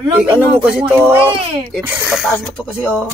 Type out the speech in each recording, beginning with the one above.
Alam, Eh, ano mo kasi to? Eh. Eh, pataas mo to kasi oh.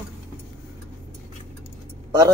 Para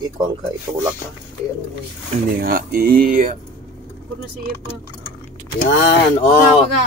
ikuang ka, itulak ka. Eh, ano mo. Hindi nga. Iya. Kung siya pa. Yan, oh. pa ka.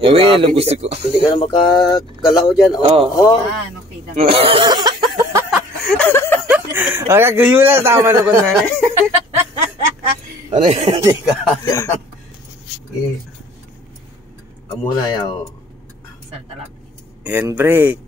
Eh, well, Hindi gusto ka- ko. Hindi ka na makagalaw dyan. Oh, Oo. oh. Yan, okay lang. Nakaguyula, tama na ko na. Ano yun? Hindi ka. Eh. Amo na yan, oh. Salta lang. Handbrake.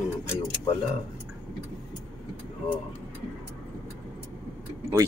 Hmm, ayaw pala. Oh. Uy.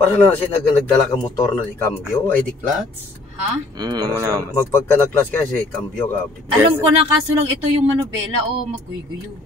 Para lang kasi nag nagdala ka motor na di cambio, ay di clutch. Ha? Mm, ano na, mas. Magpagka na-clutch ka kasi cambio ka. Alam ko na kaso lang ito yung manobela o magguy-guyo.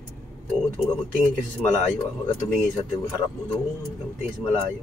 Oo, doon ka magtingin kasi sa malayo. ah. Huwag ka tumingin sa harap mo doon. Huwag ka magtingin sa malayo.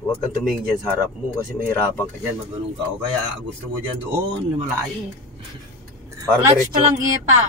Ah. Huwag kang tumingin dyan sa harap mo kasi mahirapan ka dyan. Magano'n ka. O kaya gusto mo dyan doon, malayo. Para Clutch diretso. pa lang iya pa.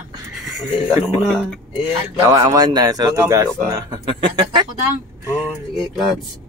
Hindi, ano mo na. Eh. Kawaman na, sa Mangambyo tugas na. Nantak ako dang. Oh, sige, clutch.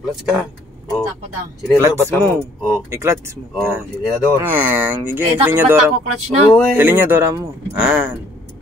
Clutch ka. Oh. Clutch bata mo. Oh. I-clutch mo. Oh, sinilor. Ah, Sige, Eh, dapat linyadora. ako clutch na. Eh. Linyadora mo. Ah.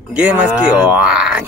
Sige, maski. Oh,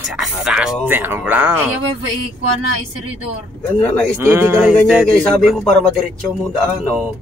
chasas. Atong. Brown. Eh, yawe ba ikuha na isiridor. Ganun lang, steady ka lang Mm, ganyan. Kaya sabi mo para madiretso mo daan, oh.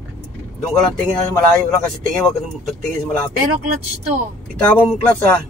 Doon ka lang tingin sa malayo lang kasi tingin, wag ka nang tingin sa malapit. Pero clutch to. Itawa mo clutch ha.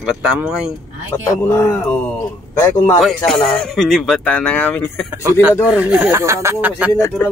Bata mo nga eh. Ay, Bata mo na. Oh. Kaya kung matik sana, Hindi bata na nga amin. silinador, silinador mo, silinador.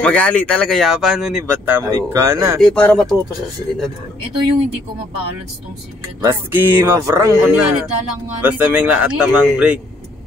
Magali talaga yapa no ni bata mo. Ikaw na. Hindi para matuto sa silinador. Ito yung hindi ko mabalance tong siridor. Baski, mabrang ko Ano na. Basta may lahat eh. tamang break.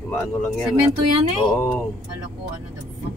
Maano lang yan. Semento yan eh. Oo. Kala ko ano the fuck.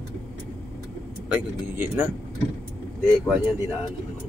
Ay, gigigil na. Hindi, kuha niyan, dinaan. Ano, ano.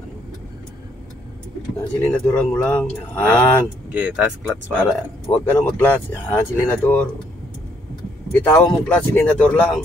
Yan, silinadoran mo lang. Yan. Okay, tas clutch mo. Para, huwag ka na mag-clutch. Yan, silinador. Bitawan mo clutch, silinador lang.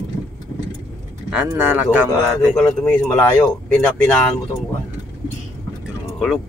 An, doon nalakam ka, natin. doon ka lang tumingin sa malayo. Pinapinahan mo itong buwan. Kulog.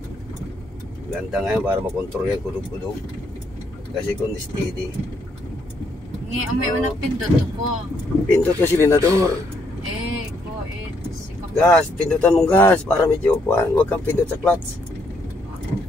Ganda ngayon para makontrol yan, kulog-kulog. Kasi kung steady. Ngayon, ang may Oo. unang pindot ko. Pindot ka silinador. Eh, ko, eh, Gas, pindutan mong gas para medyo kuhan. Huwag kang pindot sa clutch.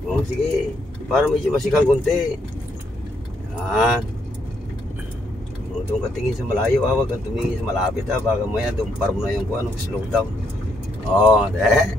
Oo, sige. Para medyo masikang kunti. Yan. Oo, doon ka tingin sa malayo ha. Huwag kang tumingin sa malapit ha. Baka maya doon par mo na yung kuhan. Slow down. Oo, de.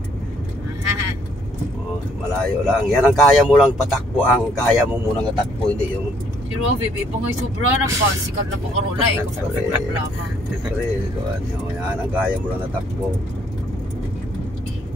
Oo, malayo lang. Yan ang kaya mo lang patakbo. Ang kaya mo munang atakbo. Hindi yung Si Robbie, babe, pangay sobra na pa. Sikat na pa karola. Eh, kung Pare. lamang. Siyempre, Yan ang kaya mo lang natakbo.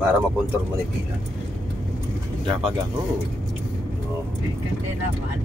Para makontrol mo ni pila. Gapag ako. Oo. Kasi naman.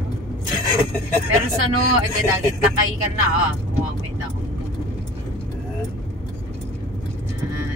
Pero sa no, eh, kaya kakay ka na, ah. Mukhang may dako. Yan. Ah.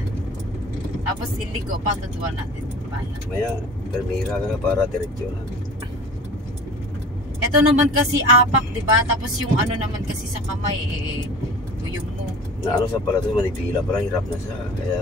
Tapos iligo pa, tutuwa natin. Bayan. Maya, permira ka na para diretso na. Ito naman kasi apak, di ba? Tapos yung ano naman kasi sa kamay, eh, yung mo. Na ano sa pala ito, manipila pala, hirap na siya. Kaya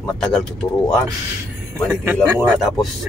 matagal tuturuan. Manipila muna, tapos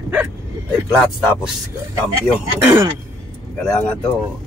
ay clutch, tapos cambio. Kailangan to.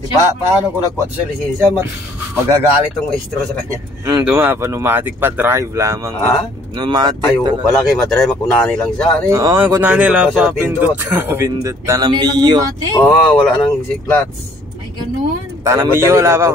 Di pa, Siyempre. paano kung nagkuha to sa lisensya, mag magagalit tong maestro sa kanya. Hmm, duma pa, pneumatic pa, drive lamang. Ha? Pneumatic Ay, oo pala kay madre, makunani lang siya. Eh. Oo, na Pindot nila pa pa, pindot. Pindot, Eh, lumate. Oo, oh, wala nang si clutch. Ay, ganun. Kaya madali wala pa.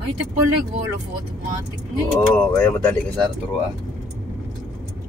Ay, tipulig, wall of automatic ngayon. Oo, kaya madali ka sana turuan.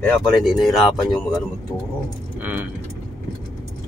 Kaya pala hindi nahirapan yung mga ano magturo. Hmm.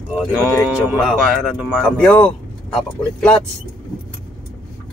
Oo, di ba diretso mo na. makaira dumano. Cambio. Tapak ulit clutch.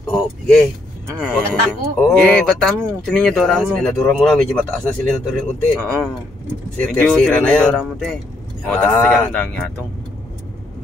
Oh, sige. Hmm. Ganda ko. Oo. Okay, bata mo. Sininyadora Yan, mo. Silinadura mo na. Medyo mataas na silinadura yung unti. Oo. Kasi Medyo tersira na yan. sininyadora mo, te. O, Yan. tas tigandang yatong.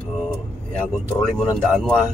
Oo. yan, kontrolin mo ng daan mo ha.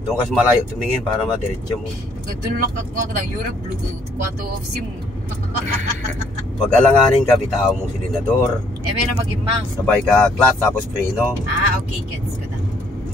Doon ka sa malayo tumingin para madiretso mo. Doon lang ka nga ng Europe, Bluetooth, 4 of SIM. Pag alanganin ka, bitaw mo silinador. Eh, may na mag-imang. Sabay ka clutch tapos preno. Ah, okay, gets ko na.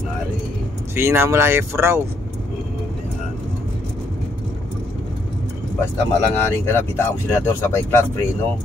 Nari. Sina mo lang efraw. Mm, yan. Basta malanganin ka na, bitaw mo silinador. Sabay clutch, preno.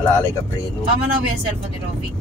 Alalay ka preno. Tama na ba yung cellphone ni Robbie?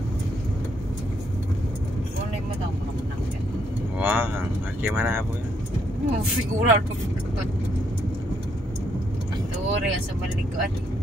Wala mo daw mga manang ka. Wow, aki man na po yan. Figura. Tore sa balikuan. Alam mo,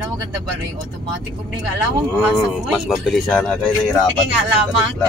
ganda ba na yung automatic? Kung di nga alam mo, Mm, masa mas mabilis sana kayo nahirapan Hindi nga sa lamang.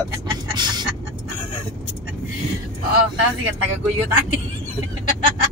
Oo, tapos yung taga-guyo tayo.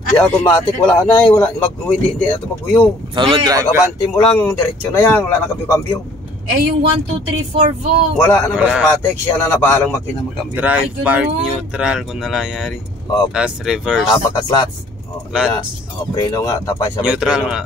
Di automatic, wala na eh. Wala, mag, hindi, hindi na ito maguyo. Saan mo Eh, drive ka? Mo lang, diretso na yan. Wala na kambyo-kambyo. Eh, yung 1, 2, 3, 4 vo. Wala na Wala. automatic. Siya na nabahalang makina magkambyo. Drive, Ay, park, neutral kung nalayari. Oh, Tapos reverse. Tapak ka clutch. Oh, Clutch. Oh, preno nga. Tapay sa Neutral nga.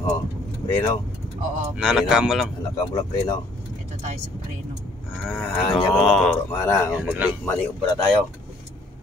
Oh, preno. Oo, Nanaka mo lang. Nanaka mo lang preno. ito tayo sa preno. Ah, Ah, yan oo. ang maturo. Mana, oh, Yan mag lang. maniobra tayo.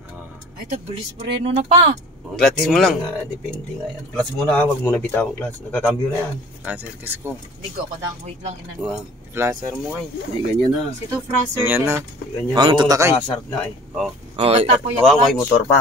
Ah. Ay, ito, bilis preno na pa. Clutch mo lang. Nga, depende nga yan. Clutch muna, ah, wag muna bitawan clutch. Nagkakambyo na yan. Laser kasi ko. Hindi ko, kadang wait lang inan. Wow. Flasher mo ay. Hindi ganyan na. Ito, fraser. Ganyan na. Hindi ganyan. Ang Oo, tutakay. nakasart na eh. Oh. Oh, Bata ko yung Awang may clutch. motor pa.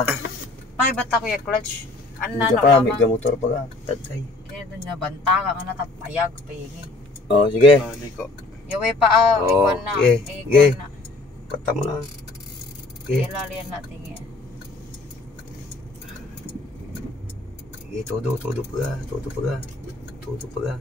Pa, ba't ako yung clutch? Ano na, Hindi ano pa, may naman? motor pa ka. Tatay. Kaya doon na, banta ka nga natapayag, pahingi. Oh, sige. oh, liko. Yawe pa, ah, Oo, ikuan na. sige, eh, sige. Kata mo na. Okay. Ilalian natin yan. Sige, todo, todo pa ka. Todo pa ka. Todo pa ka.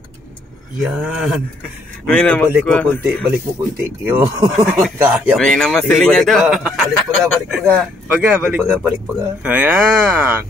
Yan. May naman balik mo ko. kunti, balik mo kunti. Yo. Kaya. May naman Sige, sila niya balik daw. pa. Balik pa ka, balik pa ka. Paga, balik. Pa ka, balik pa ka. Ayan.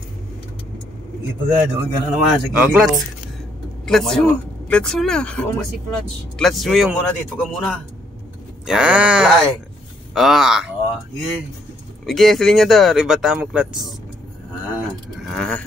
Sige pa ka, doon ka na naman sa Oh, gilid clutch. mo. Clutch mo. Clutch mo na. Ano si clutch? Clutch mo yung... muna, dito ka muna. Yan. eh. Ah. Oh, sige. Sige, niya daw. Ibata mo clutch. Ah. Ah.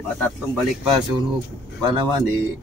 Matatlong balik pa, sunog pa naman eh.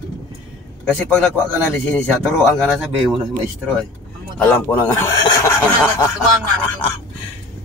Kasi pag nakuha ka na lisensya, turuan ka na sabihin mo na sa maestro eh. Alam ko na nga. Nga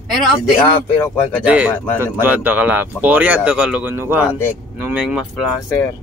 Pero Hindi after ah, ini, pero kuhan ka Hindi, dyan. ma- ma- tutbad ma- ka la. Porya da ka lugon-lugon. Matik. Numeng mas flasher.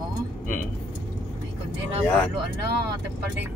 oh, Mm. ay kundi na, Ayan. balo, ala, tepalig.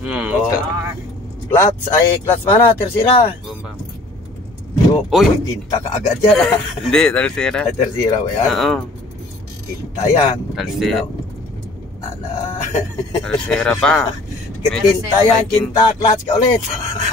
Hmm. Oh. Ah, ay clutch mana, tersira. Bomba. Oh, Uy. Tinta ka agad yan ah. Hindi, talsera. Ay, tersira ba yan? Oo. Tinta yan. Tinta. Ala. Talsera pa. Tinta yan, tinta, clutch ka ulit.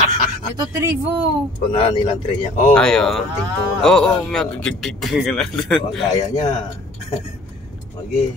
ito trivo. Kuna nilang tray niya. Oh, Ay, oh. konting Oo, oh, lang. may gigigig ka na. Oh, ang kaya niya. Okay.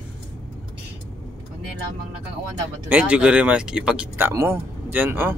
Kundi lamang nakang-uwan dapat ito. Medyo gari mas ipagkita mo. Diyan, oh.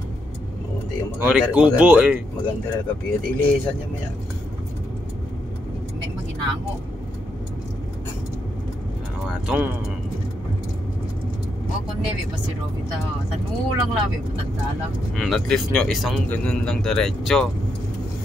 Oh, hindi yung Ori kubo, maganda, eh. Maganda rin kapi. At ilisan niya maya. May maginango. Ano atong O kundi, may pa si Robby ta. Tanulang lang, may patanda lang. hmm, at least nyo isang ganun lang diretso.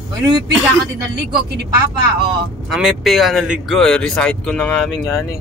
O inumipiga ka din ng ligo, kini Papa, oh. Na may piga na ligo eh. Recite ko na nga aming yan eh.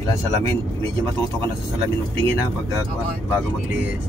Ilan salamin. Medyo matuto ka na sa salamin ng tingin ha. Pag, Oo, bago tingin. maglinis.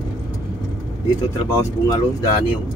Dito trabaho sa bungalo. Dani oh.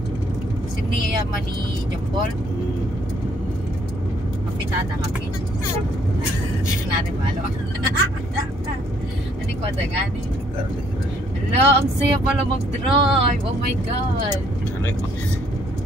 Sini ya mani Jampol. Hmm. Kapitada kami. Natin malo. Ano ko ada gani? Hello, ang saya pala mag-drive. Oh my God.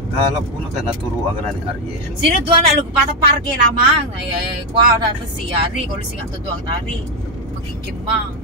Kala ko na ka naturuan ka na ni Ariel. Sino doon na lugpata parke lamang? Ay, ay, kwa na to si Yari. Kung sing ato doang tari. Magkikimang.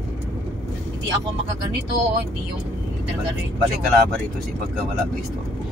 Hindi ako makaganito. Hindi yung Balik, intergaretso. balik ka laba rito si pagka wala ka istorbo.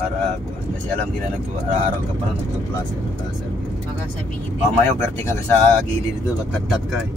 Para. Kasi alam nila nagtuwa. Araw-araw ka pa rin nagtuplaser. Plaser. Baka sabihin nila. Mamaya, berting ka sa gilid dito. Nagtagtag ka eh.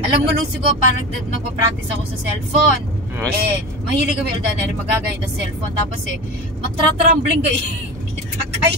Alam mo nung siguro pa nag, nagpa-practice ako sa cellphone. Mas, Eh, mahilig kami ordinary magagamit ang cellphone. Tapos eh, matratrambling ka Takay.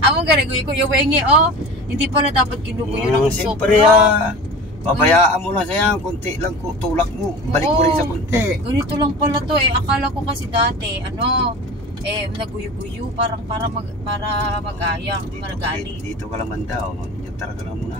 Among ganun, ko yung wengi, oh. Hindi pala dapat ginuguyo Mm, ng Siyempre sobra. ah. Pabayaan mo lang siya. Kunti lang ko. Tulak mo. Balik mo rin sa Oo. kunti. Ganito lang pala to eh. Akala ko kasi dati, ano, eh, naguyo-guyo, parang para mag, para mag-ayang, Dito, magaling. dito, dito ka lang banda. Oh. Neutral ka lang muna.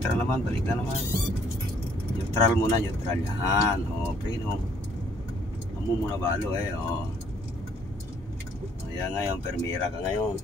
Neutral naman. Balik na naman. Neutral muna. Neutral. Yan. O, oh, preno. Amo muna balo eh. O. Oh. Ayan ngayon. Permira ka ngayon.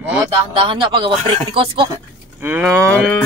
Oh, dahan-dahan nga pag break ni Costco. no, no.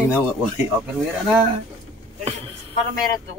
Tingnan mo. O, permira na. para meron to,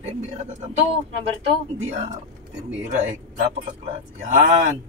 Permira ka kami. Two, number two. Hindi ah. Permira eh. Dapat ka class. Yan.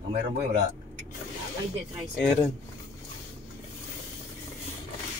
Ang meron mo eh, wala. Ay, try. Aaron.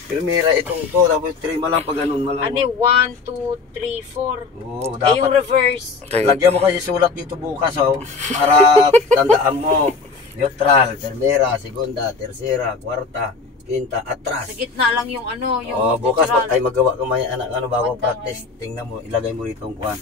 Permira itong to. Tapos trima lang pag ganun. Malang. Ano, one, two, three, four. Oo, Eh, yung dapat. reverse. Okay. Lagyan mo kasi sulat dito bukas oh. Para tandaan mo. Neutral, tercera, segunda, tercera, cuarta, Kinta, atras. Sa gitna lang yung ano, yung Oh, bukas pag tayo magawa ka may anak ano bago Bandang practice, tingnan mo, ilagay mo rito ang kuwan.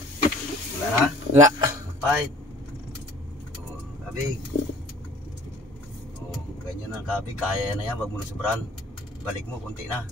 Wala na? La. Fight. Oh, kabig. Oh, ganyan ang kabig, kaya na yan, wag mo na sobran. Balik mo konti na.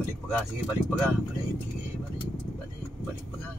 Balik pa ka, sige, balik pa ka. Balik, sige, balik, balik, balik pa ka.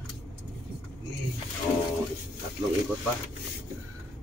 Sige. Oh, tatlong ikot pa.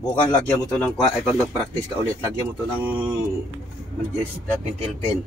Bukas lagyan mo to ng ay pag nag-practice ka ulit, lagyan mo to ng just that pintil pen.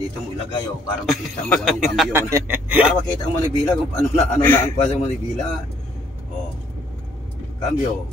Dito mo ilagay oh, para makita mo anong kambyo. para makita mo manibila kung ano na ano na ang kwa sa manibila. Oh. Kambyo.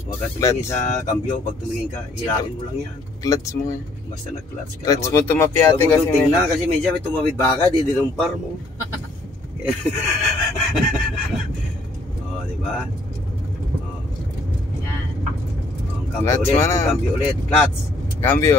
Huwag ka tumingin sa kambyo. Pag tumingin ka, ilain mo lang yan. Clutch mo nga. Basta nag-clutch ka. Clutch mo tumapiate Huwag mo kasi. tingnan kasi medyo may tumawid baka, di dinumpar mo. oh, di ba? Oh, Yan. oh, cambio Clutch ulit, mo na. ang cambio ulit, clutch. Cambio.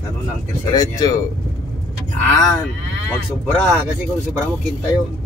Ano na ang tercera niya? Diretso. Yan. Huwag sobra. Kasi kung sobra mo, kinta yun.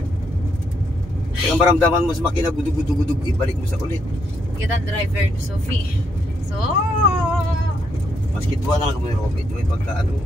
Kaya maramdaman mo sa makina, gudug-gudug-gudug, ibalik mo sa ulit. Kita ang driver ni Sophie. So, Maski tuwa na lang kami Robert. Tuwa pagka ano.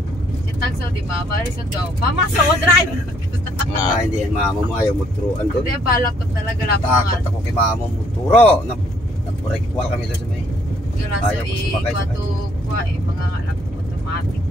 si Tagsaw, di ba? Marison daw, Mama, so drive! Ah, hindi yan, mama mo ayaw mo turuan doon. Hindi, balak ko talaga Takot lapangan. ako kay mama mo turo. Na, napurekwal kami doon sa may Yung Ayaw laso, ko sumakay sa ikwato, kwa, eh, mga ngalak automatic.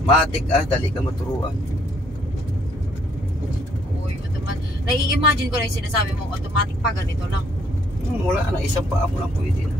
matik ah, dali ka maturuan. Uy, automatic. Nai-imagine ko na yung sinasabi mong automatic pa, ganito lang. Hmm, wala na, isang paa mo lang pwede na.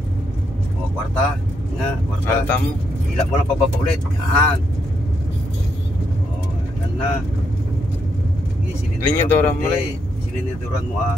O, kwarta. Nga, kwarta. Alta mo. Hila mo lang pababa ulit. Yan. O, yan na. Linyadoran mo lang. Silinduran mo ah.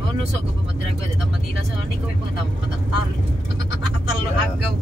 No, no, so, kapag mag-drive ka dito Manila, so, hindi kami pang tamo katatal. Talo Yeah. agaw.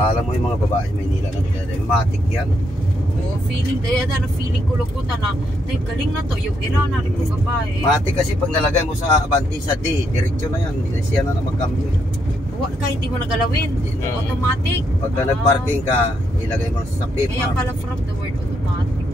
Alam mo yung mga babae sa Maynila na nagdadrive. Matik yan. Oh, feeling, daya na feeling ko lukutan na, ay, galing na to, yung ilaw na rin ko pa eh. Matik kasi pag nalagay mo sa Avanti sa D, diretsyo na yan. Hindi na siya na na magkambyo. Kahit di mo nagalawin, na. automatic. Pagka Ah. nagparking ka, ilagay mo sa P. Kaya pala from the word automatic.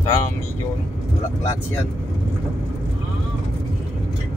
Tama yun. Wala clutch yan. Ah, okay.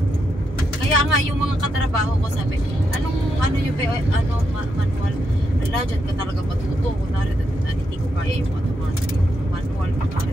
Kaya nga yung mga katrabaho ko sabi, anong ano yung ba- ano ma- manual? Ala, dyan ka talaga matuto. Kunwari, ano, hindi ko kaya yung automatic. Yung manual, kunwari,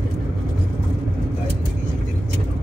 Kaya na nagising diretsyo. no?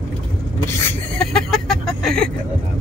Pero na,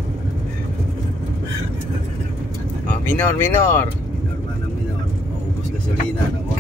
Ah, minor, minor. minor man ang minor. Maubos gasolina na mo.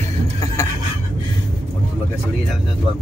Pag magasolina na 1.5.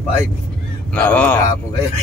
Oo. Ako kayo.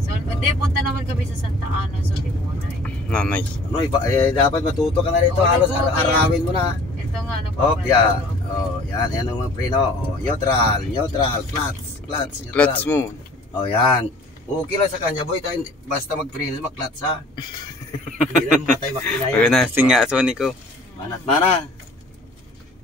So, hindi, punta naman kami sa Santa Ana. So, di mo na eh. Nanay. Ano, iba, eh, dapat matuto ka na rito. Oo, Halos kaya- arawin mo na. Ito nga, ano Oh, yeah. Oh, yan. Yan ang mga preno. Oh, neutral, neutral, clutch, clutch, neutral. Clutch mo. Oh, yan. Okay lang sa kanya, boy. Tayo, basta mag-preno, mag-clutch ha. Hindi na matay makina Ayun yan. na, singa so ko. Manat mana.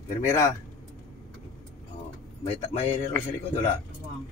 Pirmira. Oh, may may rero sa likod wala.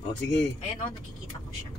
Oh, sige. Ayan, oh, nakikita ko siya.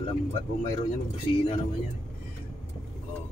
Alam ba kung mayroon yan, busina naman yan. Oh.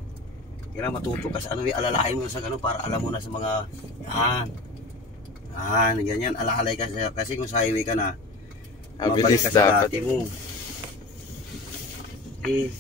Kaya matuto ka sa ano, alalahin mo sa ganun para alam mo na sa mga yan. Yan, ganyan. Alalay ka sa, kasi kung sa highway ka na, mabalik Abilis ka sa dapat. dati mo. Eh.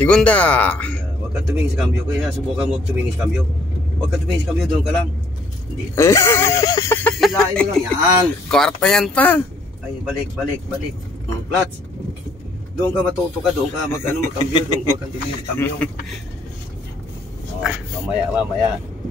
Segunda. Uh, huwag kang tumingin sa kambyo. Kaya subukan mo huwag tumingin sa kambyo. Huwag kang tumingin sa kambyo, doon ka lang. Hindi. Ilain mo lang. Yan. Kwarta yan pa. Ay, balik, balik, balik. Hmm, clutch. Doon ka matuto ka, doon ka mag, ano, magkambyo, doon ka tumingin sa kambyo. Oh, mamaya, mamaya.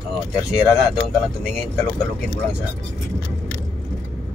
Oh, tersira nga, doon ka lang tumingin, kalug-kalugin mo lang sa...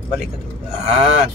Balik ka doon. Yan.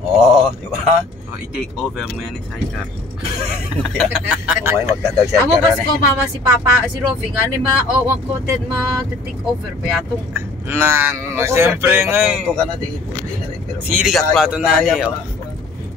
Oh, di ba? Oh, i-take over mo yan ni Sidecar. Oh, may magdadag siya. Amo pas ko mama si Papa si Rovi nga ni ma o wag content mag-take over ba yatong Nan, Oo, siyempre nga eh. Ka na, di, pwede na rin. Pero Sili ka, plato na ni, oh.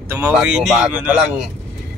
Tumawini Bago-bago mo pa lang.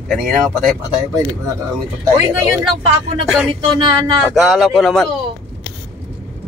Kanina nga patay-patay pa, hindi ko nakakamit tayo. Uy, ngayon lang pa ako na ganito na na Pag-aalaw ko naman.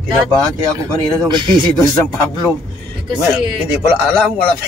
Kinabahan kaya ako kanina doon kay Kisi doon sa Pablo. Eh, Kasi Ngayon, hindi pala alam, wala pa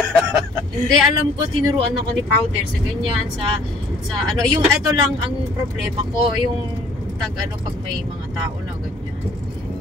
hindi alam ko tinuruan ako ni Powder sa ganyan sa sa ano yung ito lang ang problema ko yung tag ano pag may mga tao na ganyan.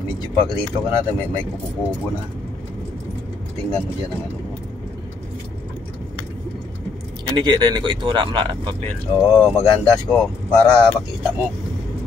Medyo pa dito ka natin, may, may kubo-kubo na. Tingnan mo dyan ang ano mo. Manigi rin ko itura mo ang papel. Oo, magandas ko para makita mo.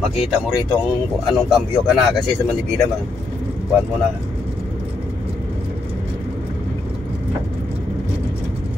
Makita mo rito kung kung anong kambyo ka na kasi sa Manibila man. Kuhan mo na.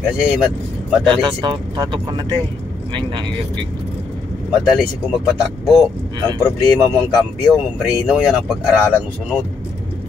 Kasi mad, madali si Tatok ka na te. May nang iyagig. madali si kung magpatakbo. Mm. Ang problema mo ang kambyo, mambrino, yan ang pag-aralan mo sunod.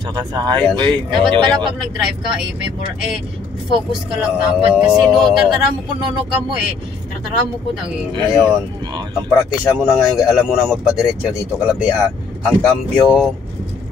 Tsaka sa highway. Yan. Dapat Oo. pala pag nag-drive ka, eh, memor, eh, focus ka lang Oo. dapat. Kasi no, tartara mo kung nono ka mo, eh, tartara mo ko nang, eh. Ngayon, Oo. ang praktisa mo na ngayon, alam mo na magpadiretso dito kalabi ah. Ang kambyo,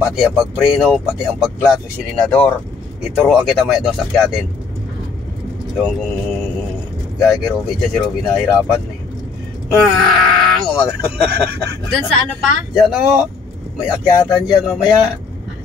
pati ang pagpreno, pati ang pag-clutch, yung silinador. Ituruan kita maya doon sa akyatin. Doon kung gaya kay Robby dyan, si Robby nahihirapan eh. Ah, umaga. Doon sa ano pa? Diyan o, may akyatan dyan mamaya. Ah.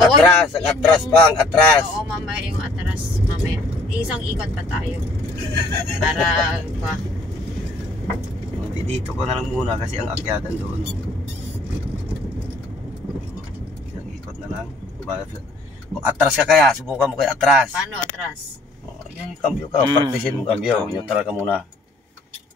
Oo, Atras, ang atras yung- pa, ang atras. Oo, mamaya yung atras. Mamaya. Isang ikot pa tayo. Para, pa. Hindi, Dito ko na lang muna kasi ang akyatan doon. Isang ikot na lang. Atras ka kaya, subukan mo kay atras. Paano atras? Oh, yan yung cambio ka, Mm, practicein mo cambio. cambio. Neutral ka muna.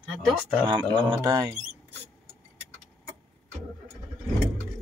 Ato? Oh, stop. Nam- Oh. Namatay.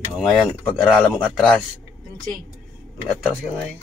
Oh, ngayon, pag-aralan mong atras. Pinsi. May atras ka ngayon.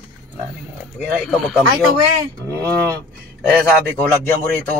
Kaya ikaw Ay, magcambio. tawe. Mm. Kaya sabi ko, lagyan mo rito.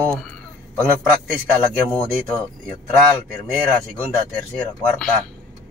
Pag nag-practice ka, lagyan mo dito. Neutral, primera, segunda, tercera, kwarta.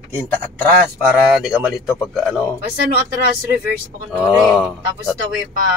Quinta, atras para hindi ka malito pagka ano, Basta no atras, reverse pa Oo. kunwari. Tapos tawe pa.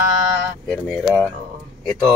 primera. Oo. Ito,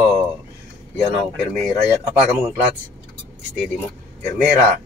yan o, primera yan. Apakan mo ang clutch. Steady mo. Primera,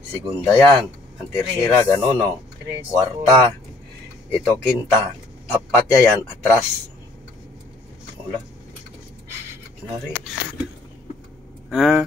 segunda yan. Ang tercera, Tres. ganun o. Tres, Kwarta. Ito, quinta. Apat ya yan, atras. Wala. Nari. Ah,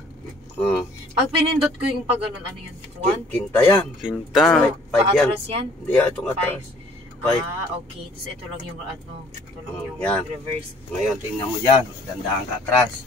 Hmm. Pag pinindot ko yung pag ganun, ano yun? One? Ki- Quinta yan. kinta. Five, five yan. Atras yan? Hindi, ah, itong atras. Five. Ah, okay. Tapos ito lang yung ano, ito lang Mm, yung yan. reverse. Ngayon, tingnan mo dyan. Dandahan ka atras.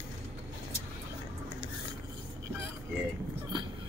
Yeah.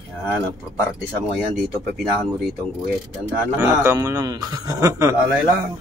Yan, ang partisa mo yan. Dito, pepinahan mo dito ang guhit. Dandahan lang Ano ha. ka mo lang. Oo, lalay lang.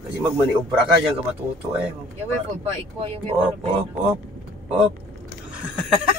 Kasi magmaniobra ka, dyan ka matuto eh. Yawe po pa, ikaw yawe Pop, pa. pop, pop,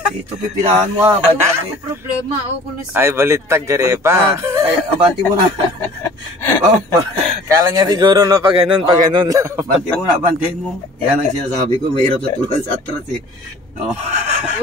Dito, pipinahan mo ha. Ano ang problema? O, kung nasa... Ay, balittag gare pa. Ay, abanti mo na. Pop. Kala niya siguro no pag ganun, pag ganun. Banti mo na, bantihin mo. Yan ang sinasabi ko, mahirap sa tulan sa atras eh. Oh.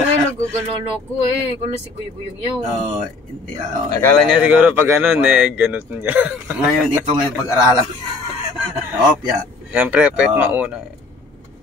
Yawe, nagugulolo ko eh. Kung nasi guyong yaw. Oh, hindi ah. oh, Akala niya siguro pag ganun eh, ganun niya. Ngayon, ito ngayon pag-aralan. Opya. Siyempre, pet Oo. mauna eh.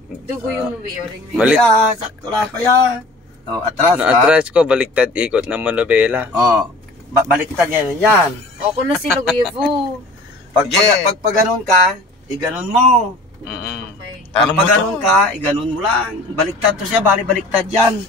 Dugo yung nubiyoring mo. Mali- Hindi ah, sakto lang pa yan. Oh, atras No, ah. atras ko, baliktad ikot na manobela. Oh, ba baliktad ngayon yan. O, kung nasi luguyevo. Pag, Sige. pag, pag, pag ganun ka, iganon mo. Mm Okay. Talo Pag, mo pag to. ganun ka, iganon mo lang. Baliktad to siya, bali baliktad yan.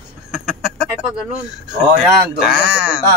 Ay, pag ganun. Oh, yan, doon yan Ah. sa punta.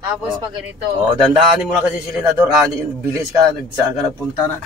Tapos Oh. pag ganito. Oh, dandaanin mo lang kasi silinador. Ah, hindi- bilis ka, nag, saan ka nagpunta na.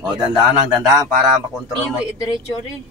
Oh, dandaan lang, dandaan para makontrol mo. Iwi, diretso rin.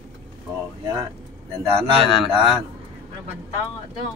Oh, yan. Dandaan lang, Yan, anak. dandaan. Ano bantang daw.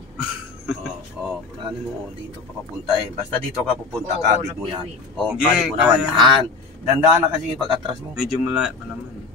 Oo, oh, oh, mo dito ka papunta eh. Basta dito ka pupunta, Oo, kabig mo yan. Oo, oh, Sige, kabig mo naman yan. Dandaan na kasi pag atras mo. Medyo malaya pa naman.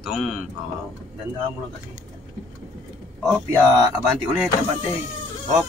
Itong, Oo, dandaan mo lang kasi. Hop, ya, abanti ulit, abanti. Hop.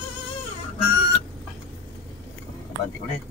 Abanti ulit.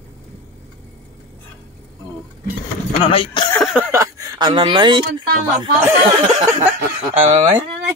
Hmm. ano nay? ano nay? Bantang. Ano nay? Ano na?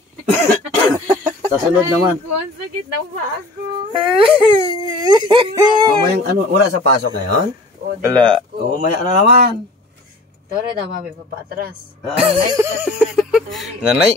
Sa sunod naman. Ang sakit ng paa ko. Mamayang ano, wala sa pasok ngayon? O, di Wala. Oo, maya na naman. Tore na mami pa pa atras. Ah, Ay, paturi na paturi. Nanay?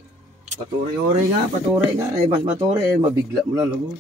Paturi-uri nga, paturi nga. Eh, mas maturi, eh, mabigla mo lang. Lago.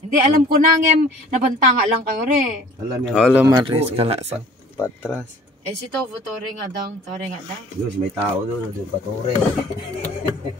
Hindi, alam ko na ngem, nabantanga lang kayo re. Alam yan. Wala man, Takbo, Riz, eh, kalasa. pa- Patras. Eh, si Tovo, tore nga dang, tore nga dang. Diyos, may tao doon, doon paturi.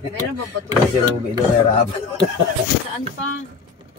Meron ba Kasi paturi? Ruby doon ay rapat. Saan pa?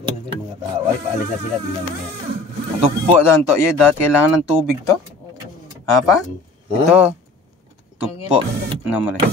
Doon din mga tao. Ay, paalis na sila, tingnan mo. Tugpo dan to. Iya, dati kailangan ng tubig to. Oo. Ha pa? Ha? Ito. Tugpo. Ano mo rin?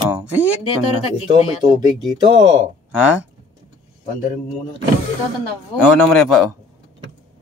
Oh, fit. Hindi, tore tagig Ito, may tubig dito. Ha? Pandarin mo muna. Ito, tanavo. Oo, na mo rin pa, oh.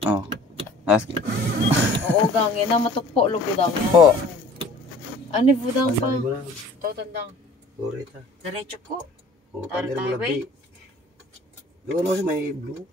Oh. Ask. Oo, gangin na, matukpo, dang yan. Po. Ano budang pa? Mo. Ito, tandang. Sorry ta. Diretso ko. O, Tara pander mo lagi. Doon ako sa may blue.